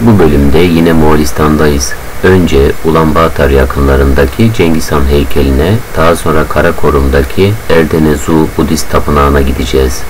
Bu bölümde yine Moğolistan'dayız. Önce Ulaanbaatar yakınlarındaki Cengiz Han heykeline, daha sonra Karakorum'daki Erdenezu Budist Tapınağı'na gideceğiz.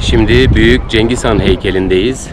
Şimdi Büyük Cengiz Han heykelindeyiz.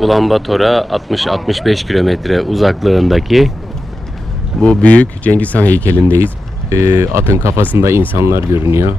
Ulaanbaatar'a 60-65 kilometre uzaklığındaki bu büyük Cengiz Han heykelindeyiz. Ee, atın kafasında insanlar görünüyor.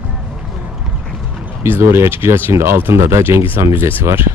Biz de oraya çıkacağız şimdi. Altında da Cengiz Han Müzesi var.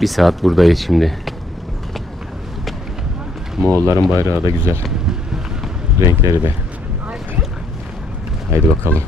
Bir saat buradayız şimdi. Moğolların bayrağı da güzel. Renkleri de. Haydi bakalım.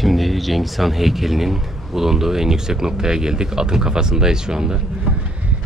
Şimdi Cengiz Han heykelinin bulunduğu en yüksek noktaya geldik. Atın kafasındayız şu anda.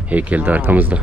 Heykel de arkamızda.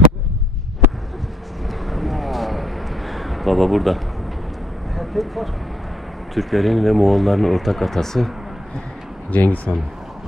Baba burada. Türklerin ve Moğolların ortak atası Cengiz Han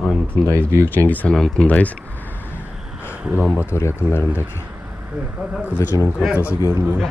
anıtındayız. Büyük Cengiz Han anıtındayız. Ulaanbaatar yakınlarındaki. Kılıcının kafası görünüyor.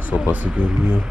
Sopası görünüyor.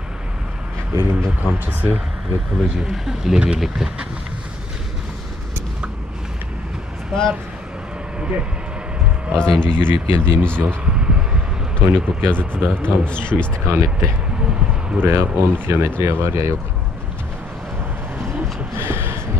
Elinde kamçısı ve kılıcı ile birlikte. Az önce yürüyüp geldiğimiz yol Tonyakop yazıtı da tam şu istikamette. Buraya 10 kilometreye var ya yok.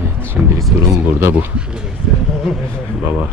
Evet, şimdilik durum burada bu. Baba.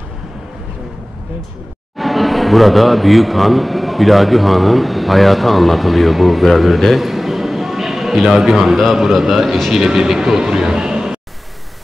Burada Büyük Han, Hülagü Han'ın hayatı anlatılıyor bu gravürde. Hülagü Han da burada eşiyle birlikte oturuyor.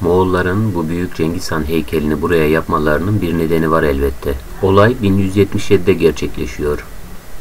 Moğolların bu büyük Cengiz Han heykelini buraya yapmalarının bir nedeni var elbette. Olay 1177'de gerçekleşiyor.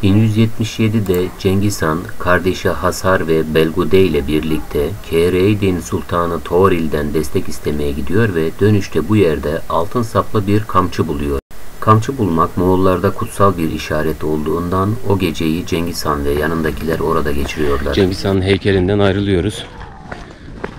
1177'de Cengiz Han, kardeşi Hasar ve Belgude ile birlikte Kereydin Sultanı Toril'den destek istemeye gidiyor ve dönüşte bu yerde altın saplı bir kamçı buluyor. Kamçı bulmak Moğollarda kutsal bir işaret olduğundan o geceyi Cengiz Han ve yanındakiler orada geçiriyorlar. Cengiz Han heykelinden ayrılıyoruz.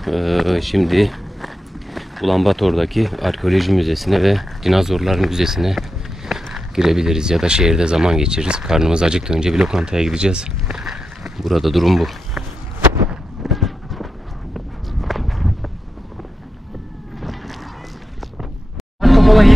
Ee, şimdi Ulaanbaatar'daki Arkeoloji Müzesi'ne ve Dinozorlar Müzesi'ne girebiliriz ya da şehirde zaman geçiririz. Karnımız acıktı önce bir lokantaya gideceğiz. Burada durum bu.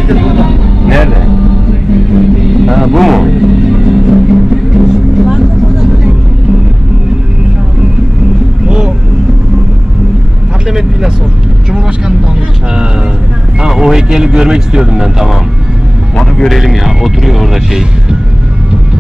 Burada. Nerede? Ha bu mu? O parlament binası o. Cumhurbaşkanı. Ha. ha o heykeli görmek istiyordum ben tamam. Onu görelim ya. Oturuyor orada şey.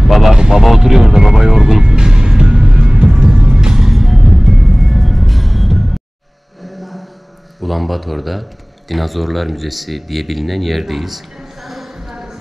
Baba baba oturuyor orada. Baba yorgun. Ulaanbaatar'da Dinozorlar Müzesi diye bilinen yerdeyiz.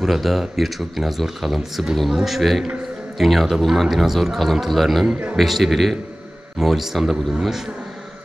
Burada birçok dinozor kalıntısı bulunmuş ve dünyada bulunan dinozor kalıntılarının beşte biri Moğolistan'da bulunmuş.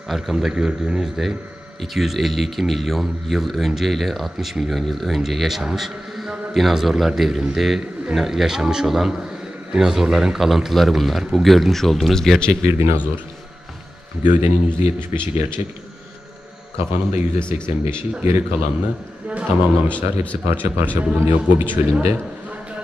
Arkamda gördüğünüz de 252 milyon yıl önce ile 60 milyon yıl önce yaşamış dinozorlar devrinde yaşamış olan dinozorların kalıntıları bunlar. Bu görmüş olduğunuz gerçek bir dinozor. Gövdenin %75'i gerçek. Kafanın da %85'i. Geri kalanını tamamlamışlar. Hepsi parça parça bulunuyor Gobi çölünde.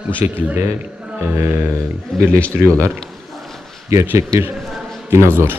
Bu şekilde eee, birleştiriyorlar. Gerçek bir dinozor.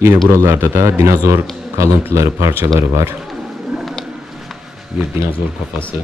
Yine buralarda da dinozor kalıntıları, parçaları var. Bir dinozor kafası.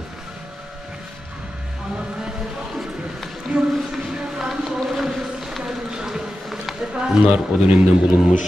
Bunlar o dönemden bulunmuş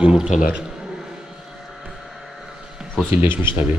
yumurtalar. Fosilleşmiş tabi.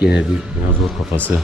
Gene bir dinozor kafası.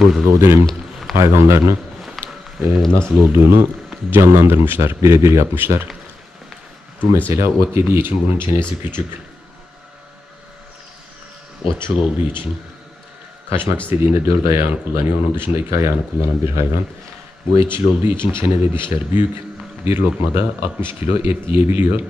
Burada da o dönemin hayvanlarını e, nasıl olduğunu canlandırmışlar, birebir yapmışlar. Bu mesela ot yediği için bunun çenesi küçük. Otçul olduğu için. Kaçmak istediğinde dört ayağını kullanıyor. Onun dışında iki ayağını kullanan bir hayvan. Bu etçil olduğu için çene ve dişler büyük. Bir lokmada 60 kilo et yiyebiliyor.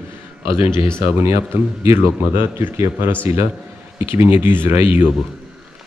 Az önce hesabını yaptım. Bir lokmada Türkiye parasıyla 2700 lirayı yiyor bu.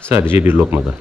Sadece bir lokmada.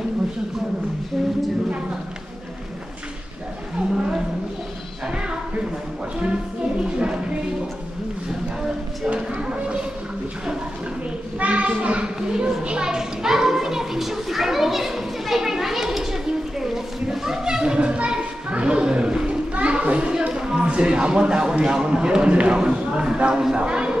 I want that uh, one, that one, that one, that one, that one, that one,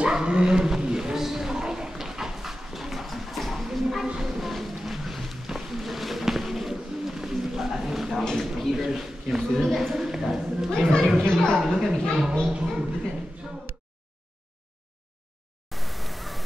that one.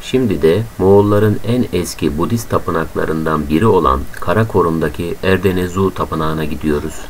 Şimdi de Moğolların en eski Budist tapınaklarından biri olan Karakorum'daki Erdenezu Tapınağı'na gidiyoruz.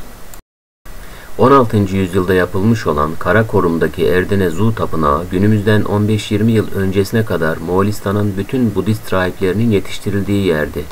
16. yüzyılda yapılmış olan Karakorum'daki Erdenezu Tapınağı günümüzden 15-20 yıl öncesine kadar Moğolistan'ın bütün Budist rahiplerinin yetiştirildiği yerdi.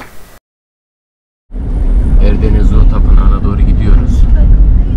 Erdenezu Tapınağı'na doğru gidiyoruz.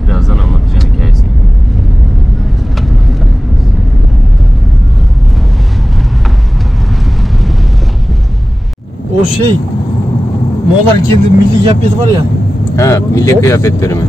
Birazdan anlatacağım hikayesini. O şey Moğolların kendi milli kıyafeti var ya Ha, milli kıyafetleri mi?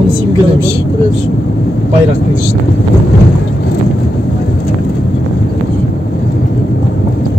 onu simgelemiş. Bayrakın dışında.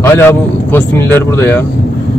Hala bu kostümlüler burada ya.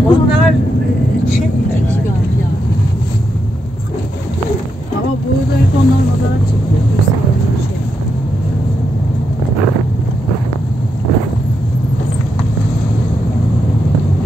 Onlar e, Çin galiba. Ama burada hep onlar model çıkıyor. Birisi böyle şey.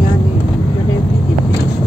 Yani görevli gibi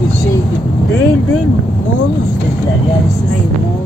bir şey gibi. Değil değil. Moğoluz dediler yani siz. Hayır Moğol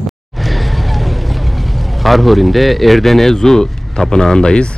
Harhorin'de Erdenezu Tapınağı'ndayız.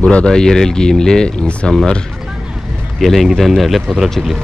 Burada yerel giyimli insanlar gelen gidenlerle fotoğraf çekiliyor.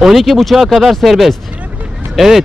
12 buçuğa kadar serbest. Evet.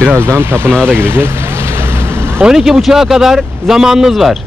Birazdan tapınağa da gireceğiz. 12 buçuğa kadar zamanınız var.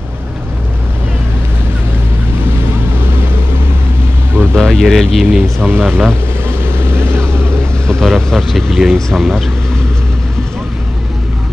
Burada yerel giyimli insanlarla fotoğraflar çekiliyor insanlar.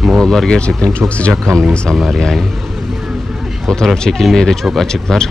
Moğollar gerçekten çok sıcakkanlı insanlar yani. Fotoğraf çekilmeye de çok açıklar.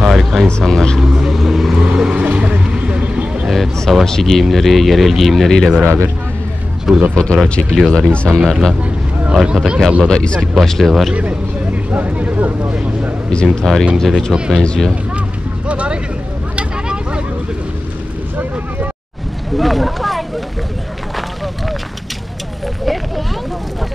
Harika insanlar. Evet, savaşçı giyimleri, yerel giyimleriyle beraber burada fotoğraf çekiliyorlar insanlarla. Arkadaki ablada iskit başlığı var. Bizim tarihimize de çok benziyor.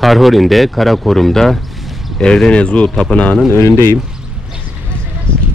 Harhorin'de, Karakorum'da Erdenezu Tapınağı'nın önündeyim.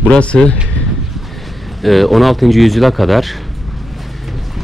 Burası e, 16. yüzyıla kadar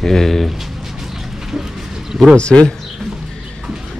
e, burası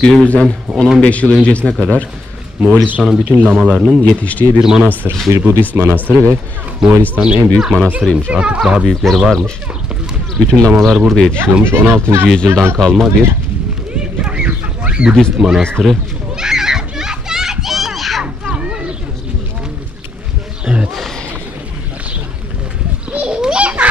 günümüzden 10-15 yıl öncesine kadar Moğolistan'ın bütün lamalarının yetiştiği bir manastır. Bir Budist manastırı ve Moğolistan'ın en büyük manastırıymış. Artık daha büyükleri varmış. Bütün lamalar burada yetişiyormuş. 16. yüzyıldan kalma bir Budist manastırı. Evet.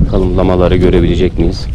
Bakalım lamaları görebilecek miyiz?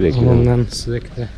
Sürekli. Ondan sürekli.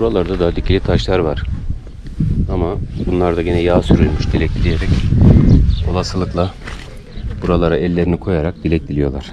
Buralarda da dikili taşlar var. Ama bunlar da gene yağ sürülmüş dilek dileyerek. Olasılıkla buralara ellerini koyarak dilek diliyorlar.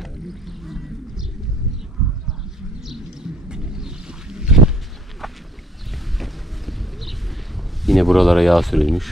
Yine buralara yağ sürülmüş.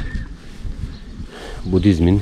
Budizmin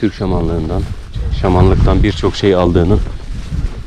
Türk şamanlığından, şamanlıktan birçok şey aldığının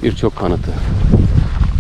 birçok kanıtı.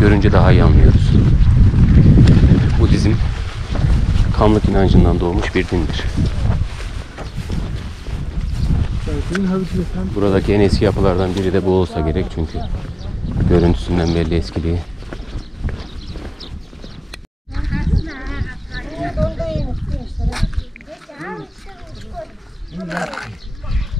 Görünce daha iyi anlıyoruz. Budizm kamlık inancından doğmuş bir dindir. Buradaki en eski yapılardan biri de bu olsa gerek çünkü görüntüsünden belli eskiliği.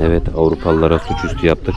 Evet Avrupalılara suçüstü yaptık.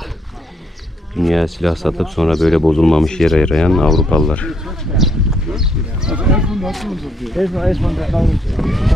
Dünya silah satıp sonra böyle bozulmamış yere yarayan Avrupalılar.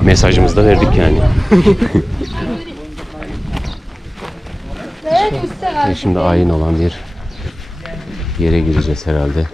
Mesajımızı da verdik yani. Şimdi ayin olan bir yere gireceğiz herhalde.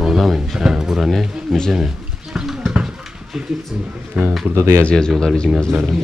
Orada mıymış? Ha, bura ne? Müze mi? Ha, burada da yazı yazıyorlar bizim yazılardan.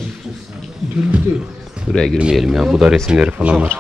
Buraya girmeyelim ya. Bu da resimleri falan var.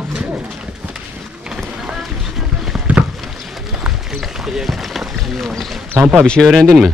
Pampa bir şey öğrendin mi?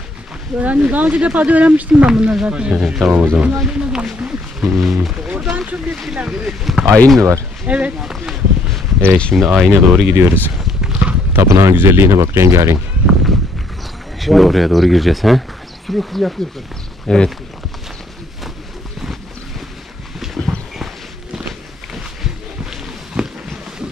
Öğrendim. Daha önce defada öğrenmiştim ben bunları zaten. Hı hı, tamam o zaman. Bunlar? Buradan çok eskiler. Ayin mi var? Evet. Evet şimdi ayine doğru gidiyoruz. Tapınağın güzelliğine bak rengarenk. Şimdi oraya doğru gireceğiz ha? Sürekli yapıyorsun. Evet.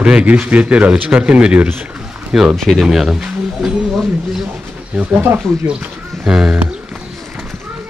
Buraya giriş biletleri herhalde. Çıkarken mi ödüyoruz? Yok bir şey demiyor adam. Yok. O tarafa gidiyor. He.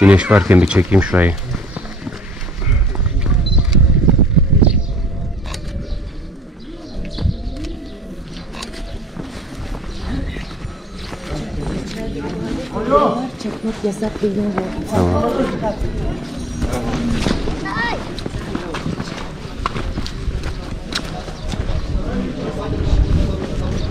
Güneş varken bir çekeyim şurayı. Çekmek yasak bildiğin gibi.